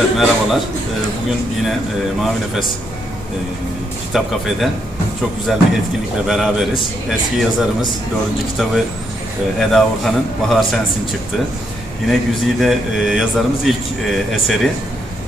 Evet merhabalar. Ee, Bugün yine e, Mavi Nefes e, Kitap Kafe'de çok güzel bir etkinlikle beraberiz. Eski yazarımız dördüncü kitabı e, Eda Orhan'ın Bahar Sensin çıktı. Yine Güzide yazarımız ilk eseri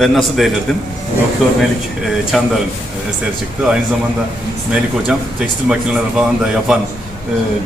Ben Nasıl Delirdim. Doktor Melik Çandar'ın eseri çıktı. Aynı zamanda Melik Hocam tekstil makineleri falan da yapan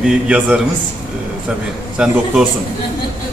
bir yazarımız. E, Tabii sen doktorsun.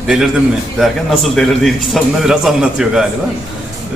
Delirdin mi derken nasıl delirdiğini kitabında biraz anlatıyor galiba.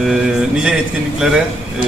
Ee, nice etkinliklere e,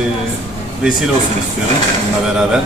vesile olsun istiyorum bununla beraber.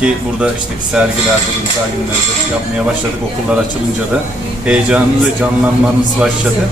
Ki burada işte sergilerde, imza günlerde yapmaya başladık okullar açılınca da heyecanlı canlanmanız başladı.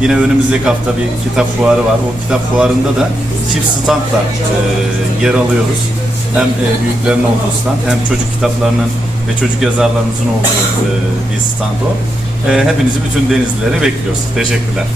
Yine önümüzdeki hafta bir kitap fuarı var. O kitap fuarında da çift standla e, yer alıyoruz. Hem e, büyüklerin olduğu stand hem çocuk kitaplarının ve çocuk yazarlarımızın olduğu e, bir stand o. E, hepinizi bütün denizlilere bekliyoruz. Teşekkürler.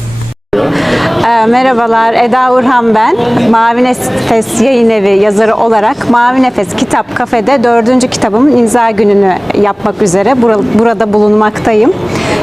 Ee, Merhabalar, Eda Urhan ben. Mavi Nefes Yayın Evi yazarı olarak Mavi Nefes Kitap Kafede dördüncü kitabımın imza gününü yapmak üzere bura- burada bulunmaktayım.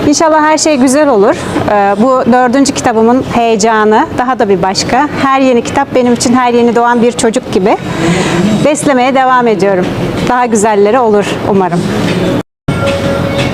İnşallah her şey güzel olur. Ee, Bu dördüncü kitabımın heyecanı daha da bir başka. Her yeni kitap benim için her yeni doğan bir çocuk gibi. Beslemeye devam ediyorum. Daha güzelleri olur umarım.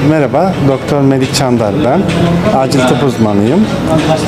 Merhaba, Doktor Melik Çandar ben. Acil tıp uzmanıyım.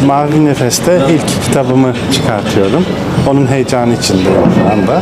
Mavi Nefes'te ilk kitabımı çıkartıyorum. Onun heyecanı içindeyim şu anda.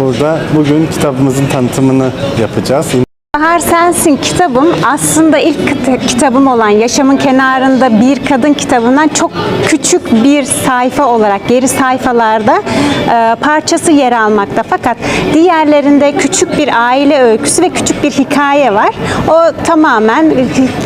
Burada bugün kitabımızın tanıtımını yapacağız. Bahar Sensin kitabım aslında ilk kit- kitabım olan Yaşamın Kenarında Bir Kadın kitabından çok küçük bir sayfa olarak geri sayfalarda e, parçası yer almakta. Fakat diğerlerinde küçük bir aile öyküsü ve küçük bir hikaye var. O tamamen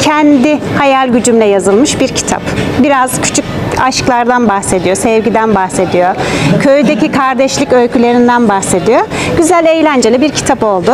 kendi hayal gücümle yazılmış bir kitap. Biraz küçük aşklardan bahsediyor, sevgiden bahsediyor. Köydeki kardeşlik öykülerinden bahsediyor. Güzel, eğlenceli bir kitap oldu.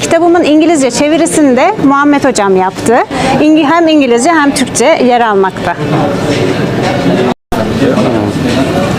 Kitabımın İngilizce çevirisini de Muhammed Hocam yaptı. Hem İngilizce hem Türkçe yer almakta.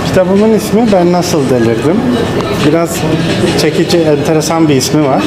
Kitabımın ismi Ben Nasıl Delirdim. Biraz çekici, enteresan bir ismi var.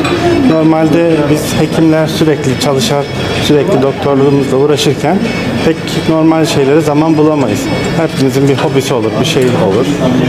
Normalde biz hekimler sürekli çalışar, sürekli doktorluğumuzla uğraşırken pek normal şeylere zaman bulamayız. Hepimizin bir hobisi olur, bir şey olur.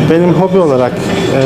Benim hobi olarak e,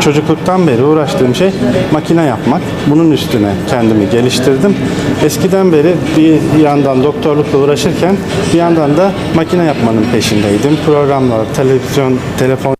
çocukluktan beri uğraştığım şey makine yapmak. Bunun üstüne kendimi geliştirdim. Eskiden beri bir yandan doktorlukla uğraşırken bir yandan da makine yapmanın peşindeydim. Programlar, televizyon, telefon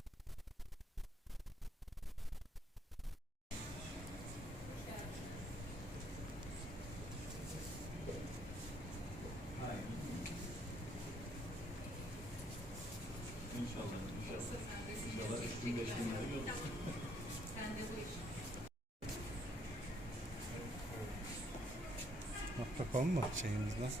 .com mu şeyimiz nasıl?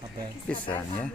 Haber. Bir saniye.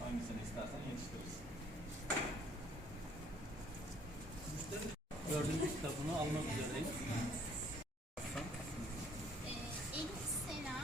Hangisini istersen yetiştiririz. Elif Sena,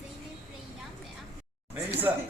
Zeynep Reyyan ve Ahmet Melisa.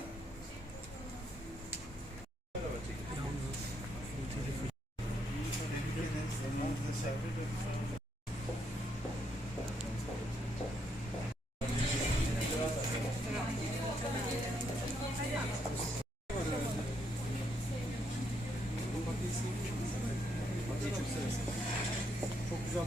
Çok güzel.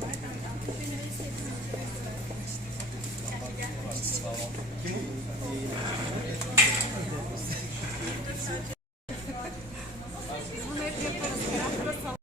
Bunu hep yaparız.